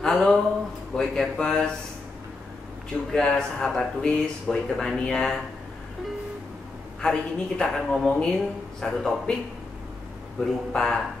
Halo Boy Campers Juga sahabat tulis Boy Kemania. Hari ini kita akan ngomongin satu topik Berupa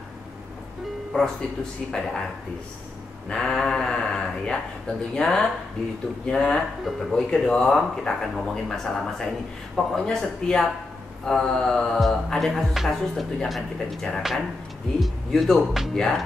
prostitusi pada artis. Nah ya tentunya di YouTube-nya Dr. Boyke dong. Kita akan ngomongin masalah-masalah ini. Pokoknya setiap uh, ada kasus-kasus tentunya akan kita bicarakan di YouTube ya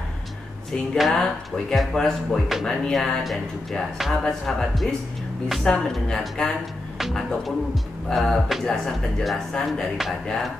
sehingga boy campers, boy kemania dan juga sahabat-sahabat bis bisa mendengarkan ataupun uh, penjelasan-penjelasan daripada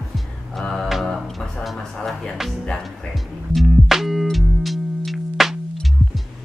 uh, masalah-masalah yang sedang trending.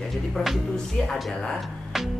Ya, jadi prostitusi adalah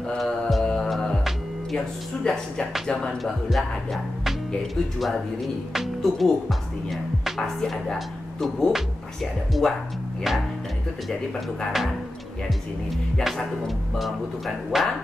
uh, yang sudah sejak zaman bahula ada, yaitu jual diri, tubuh pastinya, pasti ada tubuh, pasti ada uang ya. Dan itu terjadi pertukaran ya di sini. Yang satu membutuhkan uang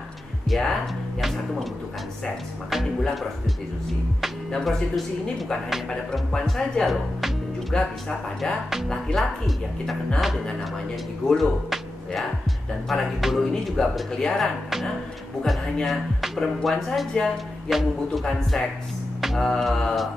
ya yang satu membutuhkan seks maka timbullah prostitusi. Dan prostitusi ini bukan hanya pada perempuan saja loh. Dan juga bisa pada laki-laki yang kita kenal dengan namanya gigolo ya. Dan para gigolo ini juga berkeliaran karena bukan hanya perempuan saja yang membutuhkan seks uh,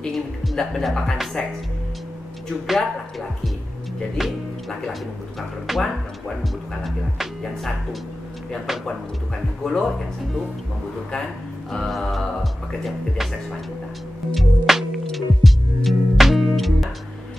ingin mendapatkan seks juga laki-laki jadi laki-laki membutuhkan perempuan, perempuan membutuhkan laki-laki. Yang satu, yang perempuan membutuhkan gigolo, yang satu membutuhkan uh, pekerja-pekerja seks wanita.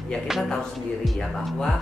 Ya kita tahu sendiri ya bahwa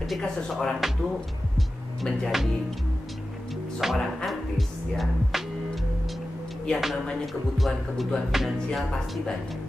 ketika seseorang itu menjadi seorang artis ya, yang namanya kebutuhan-kebutuhan finansial pasti banyak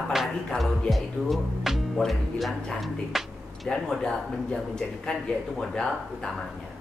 apalagi kalau dia itu boleh dibilang cantik dan modal menjadikan dia itu modal utamanya.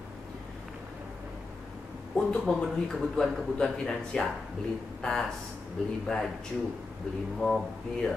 Untuk memenuhi kebutuhan-kebutuhan finansial beli tas beli baju beli mobil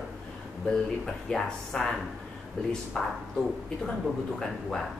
beli perhiasan beli sepatu itu kan membutuhkan uang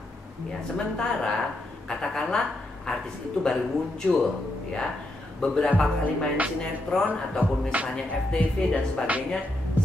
ya. Sementara katakanlah artis itu baru muncul ya. Beberapa kali main sinetron ataupun misalnya FTV dan sebagainya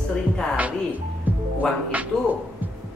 sering kali uang itu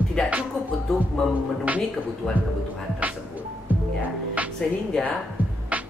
tidak cukup untuk memenuhi kebutuhan-kebutuhan tersebut ya. Sehingga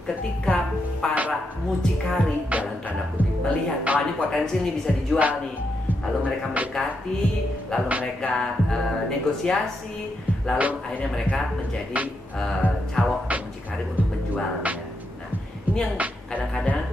ketika para mucikari dalam tanda kutip melihat oh ini potensi ini bisa dijual nih. Lalu mereka mendekati lalu mereka uh, negosiasi lalu akhirnya mereka menjadi uh, calo atau mucikari untuk menjualnya. Nah ini yang kadang-kadang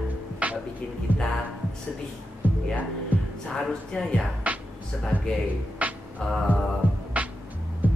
uh, bikin kita sedih ya seharusnya ya sebagai uh,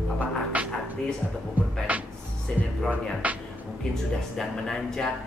apa artis-artis ataupun pen sinetron yang mungkin sudah sedang menanjak.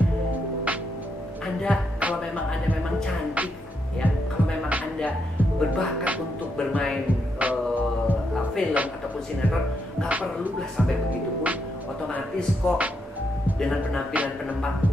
Anda kalau memang anda memang cantik ya kalau memang anda berbakat untuk bermain uh, film ataupun sinetron nggak perlu lah sampai begitu pun otomatis kok dengan penampilan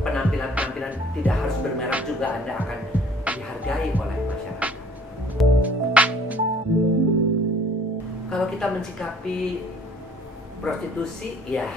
penampilan penampilan tidak harus bermerek juga anda akan dihargai oleh masyarakat kalau kita mensikapi prostitusi ya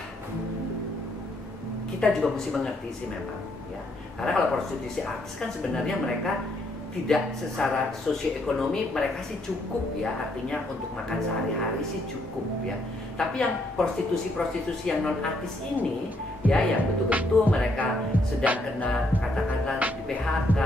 kita juga mesti mengerti sih memang ya. Karena kalau prostitusi artis kan sebenarnya mereka tidak secara sosioekonomi mereka sih cukup ya. Artinya untuk makan sehari-hari sih cukup ya. Tapi yang prostitusi-prostitusi yang non artis ini ya yang betul-betul mereka sedang kena katakanlah di PHK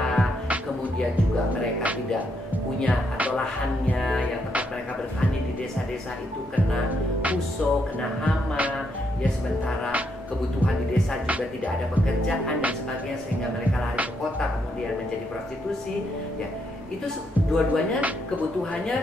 kemudian juga mereka tidak punya atau lahannya yang tempat mereka bertani di desa-desa itu kena puso, kena hama, ya sementara kebutuhan di desa juga tidak ada pekerjaan dan sebagainya sehingga mereka lari ke kota kemudian menjadi prostitusi, ya. Itu dua-duanya kebutuhannya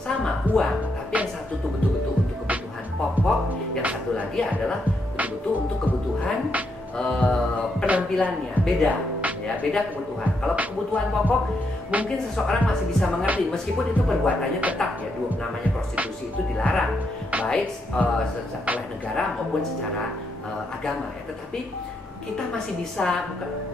sama uang, tapi yang satu tuh betul-betul untuk kebutuhan pokok, yang satu lagi adalah betul-betul untuk kebutuhan uh, penampilannya. Beda ya beda kebutuhan. Kalau kebutuhan pokok mungkin seseorang masih bisa mengerti. Meskipun itu perbuatannya tetap ya dua namanya prostitusi itu dilarang. Baik uh, oleh negara maupun secara uh, agama ya. Tetapi kita masih bisa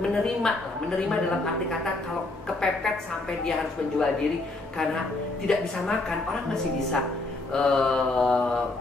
menerima lah menerima dalam arti kata kalau kepepet sampai dia harus menjual diri karena tidak bisa makan orang masih bisa uh,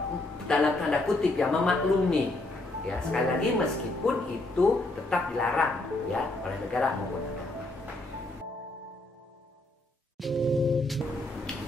dalam tanda kutip ya memaklumi. Ya sekali lagi meskipun itu tetap dilarang ya negara maupun agama.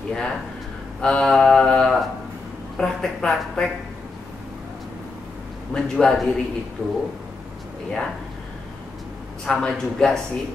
Ya praktek praktek-praktek menjual diri itu ya sama juga sih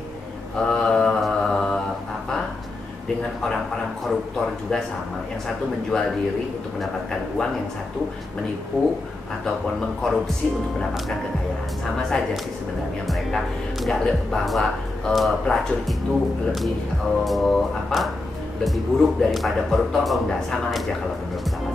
uh, apa dengan orang-orang koruptor juga sama. Yang satu menjual diri untuk mendapatkan uang, yang satu menipu ataupun mengkorupsi untuk mendapatkan kekayaan. Sama saja sih sebenarnya mereka nggak bahwa uh, pelacur itu lebih uh, apa lebih buruk daripada koruptor. Oh enggak, sama aja kalau menurut saya.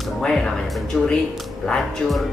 Semua yang namanya pencuri, pelacur,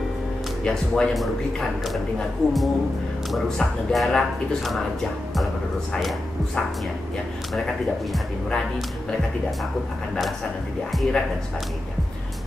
yang semuanya merugikan kepentingan umum, merusak negara itu sama aja kalau menurut saya rusaknya ya mereka tidak punya hati nurani mereka tidak takut akan balasan nanti di akhirat dan sebagainya.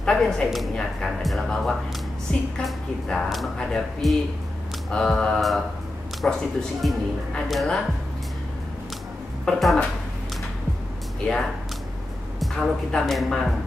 Tapi yang saya ingin ingatkan adalah bahwa sikap kita menghadapi uh, prostitusi ini adalah pertama ya kalau kita memang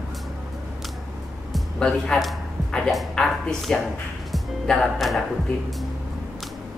melihat ada artis yang dalam tanda kutip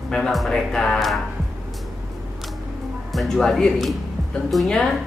memang mereka menjual diri, tentunya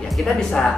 ya kita bisa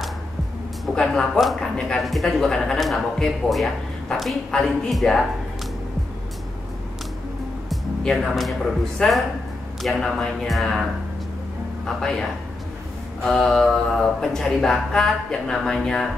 bukan melaporkan ya kan kita juga kadang-kadang nggak mau kepo ya. Tapi paling tidak yang namanya produser yang namanya apa ya e, pencari bakat yang namanya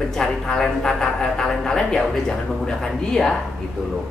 pencari talenta eh, talent talent ya udah jangan menggunakan dia gitu loh.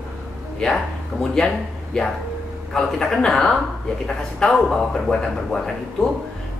Ya kemudian ya kalau kita kenal, ya kita kasih tahu bahwa perbuatan-perbuatan itu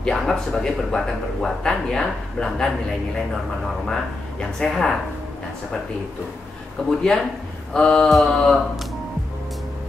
dianggap sebagai perbuatan-perbuatan yang melanggar nilai-nilai norma-norma yang sehat. Nah, seperti itu. Kemudian eh,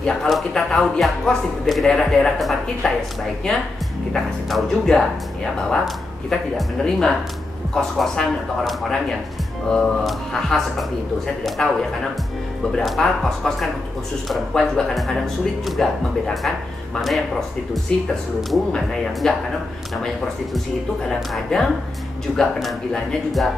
ya kalau kita tahu dia kos di daerah-daerah tempat kita ya sebaiknya kita kasih tahu juga ya bahwa kita tidak menerima kos-kosan atau orang-orang yang uh, hal-hal seperti itu. Saya tidak tahu ya karena beberapa kos-kos kan khusus perempuan juga kadang-kadang sulit juga membedakan mana yang prostitusi terselubung, mana yang enggak karena namanya prostitusi itu kadang-kadang juga penampilannya juga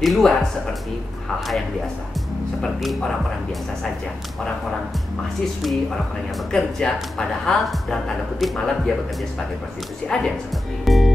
di luar seperti hal-hal yang biasa seperti orang-orang biasa saja, orang-orang mahasiswi, orang-orang yang bekerja, padahal dalam tanda kutip malam dia bekerja sebagai prostitusi ada yang seperti itu.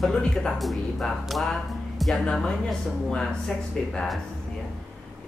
Perlu diketahui bahwa yang namanya semua seks bebas ya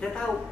kita tahu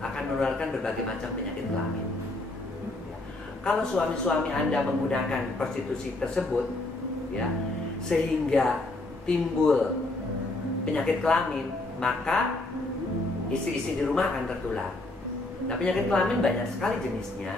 akan menularkan berbagai macam penyakit kelamin. Ya. Kalau suami-suami Anda menggunakan prostitusi tersebut ya sehingga timbul penyakit kelamin, maka isi-isi di rumah akan tertular. Nah, penyakit kelamin banyak sekali jenisnya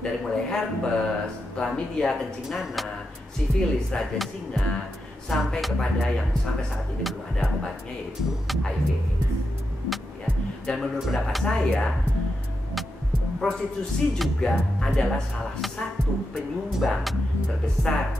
dari mulai herpes, chlamydia, kencing nanah, sifilis, raja singa, sampai kepada yang sampai saat ini belum ada obatnya yaitu HIV AIDS. Ya. Dan menurut pendapat saya, prostitusi juga adalah salah satu penyumbang terbesar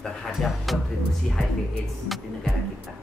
terhadap kontribusi HIV AIDS di negara kita.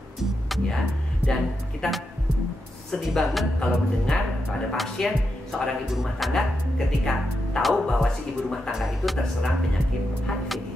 Ya, dan kita sedih banget kalau mendengar pada pasien seorang ibu rumah tangga ketika tahu bahwa si ibu rumah tangga itu terserang penyakit HIV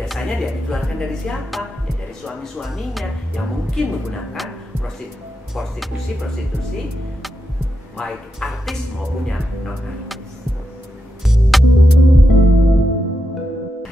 biasanya dia ditularkan dari siapa? Ya dari suami-suaminya yang mungkin menggunakan prostitusi prostitusi baik artis maupun yang non artis.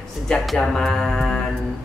Sejak zaman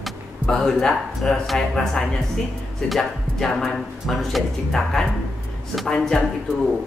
bahula saya rasanya sih sejak zaman manusia diciptakan sepanjang itu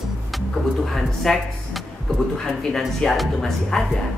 kebutuhan seks kebutuhan finansial itu masih ada,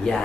ya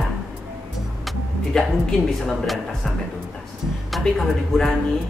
tidak mungkin bisa memberantas sampai tuntas. Tapi kalau dikurangi,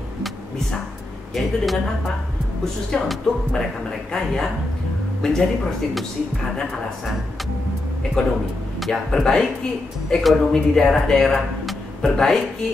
bisa. Yaitu dengan apa? Khususnya untuk mereka-mereka yang menjadi prostitusi karena alasan ekonomi. Ya, perbaiki ekonomi di daerah-daerah, perbaiki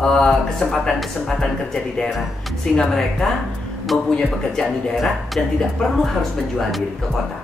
eh, kesempatan-kesempatan uh, kerja di daerah, sehingga mereka mempunyai pekerjaan di daerah dan tidak perlu harus menjual diri ke kota.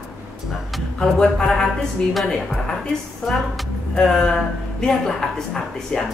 Nah, kalau buat para artis gimana ya? Para artis selalu uh, lihatlah artis-artis yang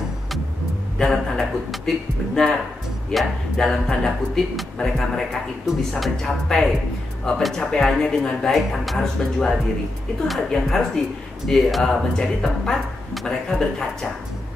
dalam tanda kutip benar ya. Dalam tanda kutip mereka-mereka itu bisa mencapai uh, pencapaiannya dengan baik tanpa harus menjual diri. Itu yang harus di, di uh, menjadi tempat mereka berkaca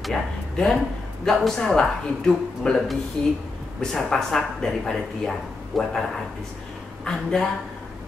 ya. Dan nggak usahlah hidup melebihi besar pasak daripada tiang buat para artis. Anda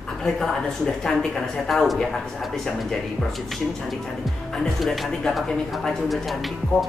apalagi kalau anda sudah cantik karena saya tahu ya artis-artis yang menjadi prostitusi ini cantik-cantik. Anda sudah cantik gak pakai makeup aja udah cantik kok.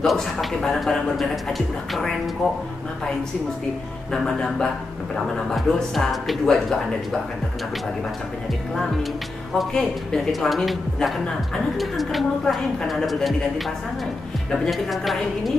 Nggak usah pakai barang-barang bermerek aja udah keren kok. Ngapain sih mesti nambah-nambah nambah-nambah dosa? Kedua juga anda juga akan terkena berbagai macam penyakit kelamin. Oke penyakit kelamin nggak kena. Anda kena kanker mulut rahim karena anda berganti-ganti pasangan. Dan penyakit kanker rahim ini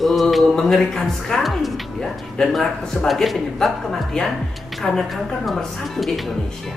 uh, mengerikan sekali ya. Dan sebagai penyebab kematian karena kanker nomor satu di Indonesia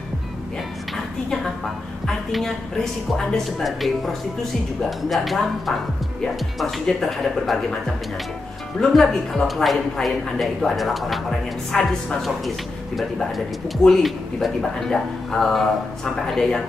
ya. Artinya apa? Artinya resiko anda sebagai prostitusi juga nggak gampang ya. Maksudnya terhadap berbagai macam penyakit. Belum lagi kalau klien-klien anda itu adalah orang-orang yang sadis masokis. Tiba-tiba anda dipukuli tiba-tiba anda uh, sampai ada yang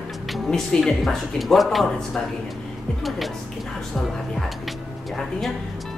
misfinya dimasukin botol dan sebagainya. Itu adalah kita harus selalu hati-hati ya. Artinya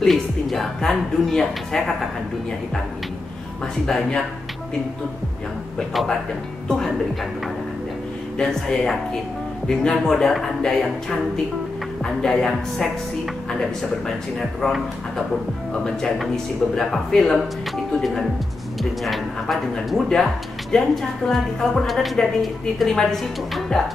please tinggalkan dunia. Saya katakan dunia hitam ini. Masih banyak pintu yang bertobat yang Tuhan berikan kepada anda. Dan saya yakin dengan modal anda yang cantik anda yang seksi, Anda bisa bermain sinetron ataupun e, mencari mengisi beberapa film itu dengan dengan apa dengan mudah dan satu lagi kalaupun Anda tidak diterima di situ Anda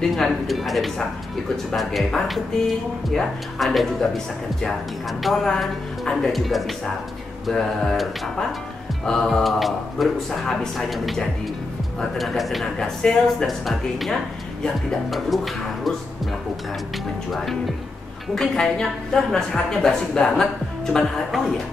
dengan itu Anda bisa ikut sebagai marketing ya Anda juga bisa kerja di kantoran Anda juga bisa ber apa uh, berusaha misalnya menjadi e, tenaga-tenaga sales dan sebagainya yang tidak perlu harus melakukan menjual diri. Mungkin kayaknya, dah nasihatnya basic banget, cuman hal, oh ya,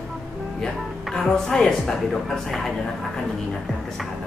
ya. Kalau saya sebagai dokter, saya hanya akan mengingatkan kesehatan.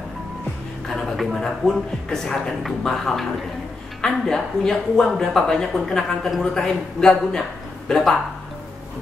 Karena bagaimanapun, kesehatan itu mahal harganya. Anda punya uang berapa banyak pun kena kanker mulut rahim, nggak guna. Berapa?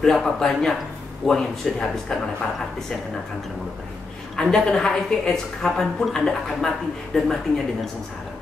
Berapa banyak uang yang sudah dihabiskan oleh para artis yang kena kanker mulut rahim. Anda kena HIV AIDS, kapan pun Anda akan mati dan matinya dengan sengsara.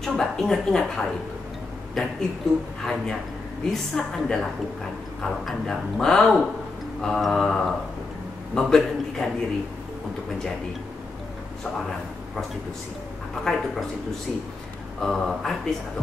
Coba ingat-ingat hal itu. Dan itu hanya bisa Anda lakukan kalau Anda mau uh, memberhentikan diri untuk menjadi seorang prostitusi. Apakah itu prostitusi uh, artis atau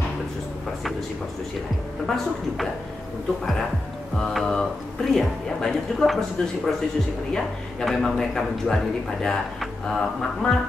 prostitusi-prostitusi lain? Termasuk juga untuk para uh, pria ya banyak juga prostitusi-prostitusi pria yang memang mereka menjual diri pada uh,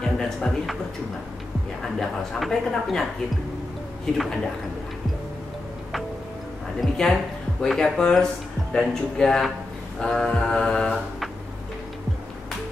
yang dan sebagainya percuma anda kalau sampai kena penyakit, hidup Anda akan berakhir. Nah, demikian Waycapers dan juga uh,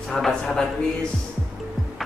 sahabat-sahabat Wis,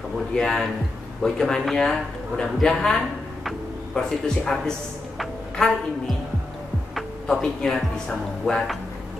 kemudian Boykemania, mudah-mudahan prostitusi artis kali ini topiknya bisa membuat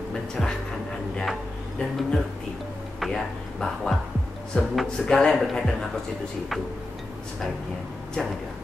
mencerahkan Anda dan mengerti ya bahwa segala yang berkaitan dengan prostitusi itu sebaiknya jangan dilakukan.